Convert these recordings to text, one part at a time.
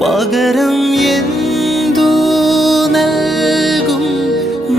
പകരം എന്തു നൽകും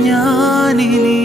ഞാനിനി?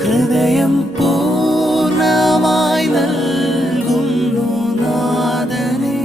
ഹൃദയം പൂർണമായി നൽകുന്നു നാദനെ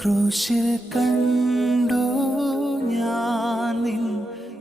ക്രൂശിൽ കണ്ടു ഞാൻ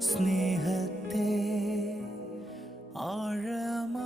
സ്നേഹത്തെ ആഴമ